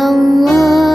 当我